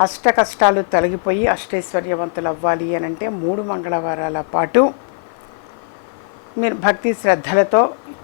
అష్ట కష్టాలు తొలగిపోయి అష్టైశ్వర్యవంతులు అవ్వాలి అని అంటే మూడు మంగళవారాల పాటు మీరు భక్తి శ్రద్ధలతో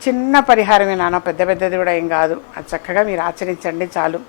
చిన్న పరిహారమే నాన్న పెద్ద పెద్దది కూడా ఏం కాదు. అది చక్కగా మీరు ఆచరించండి చాలు.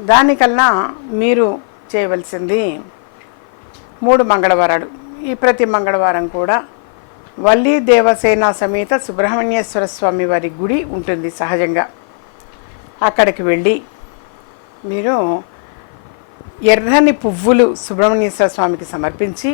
దానికల్లా మీరు చేయవలసింది మూడు మంగళవారాలు. ఈ ప్రతి మంగళవారం కూడా వల్లి దేవసేన సమేత సుబ్రహ్మణ్యేశ్వర స్వామి వారి గుడి ఉంటుంది సహజంగా. అక్కడికి వెళ్ళి మీరు ఎర్రని పువ్వులు సుబ్రహ్మణ్యేశ్వర స్వామికి సమర్పించి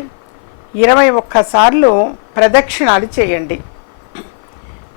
ఇరవై ఒక్కసార్లు ప్రదక్షిణాలు చేయండి.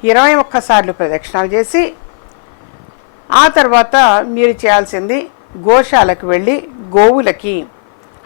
ఇరవై ఒక్కసార్లు ప్రదక్షిణాలు చేసి ఆ తర్వాత మీరు చేయాల్సింది గోశాలకు వెళ్ళి గోవులకి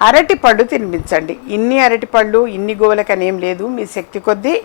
అరటి పళ్ళు తినిపించండి. ఇన్ని అరటి పళ్ళు ఇన్ని గోవులకి అనేం లేదు మీ శక్తి కొద్దీ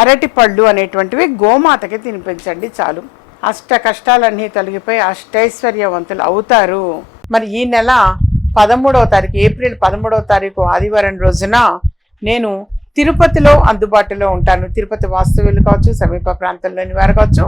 అరటి పళ్ళు అనేటువంటివి గోమాతకి తినిపించండి చాలు. అష్ట కష్టాలన్నీ తొలగిపోయి అష్టైశ్వర్యవంతులు అవుతారు. మరి ఈ నెల పదమూడవ తారీఖు ఏప్రిల్ పదమూడవ తారీఖు ఆదివారం రోజున నేను తిరుపతిలో అందుబాటులో ఉంటాను. తిరుపతి వాస్తవ్యులు కావచ్చు సమీప ప్రాంతంలోని వారు కావచ్చు.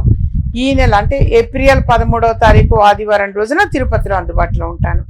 ఈ నెల అంటే ఏప్రిల్ పదమూడవ తారీఖు ఆదివారం రోజున తిరుపతిలో అందుబాటులో ఉంటాను.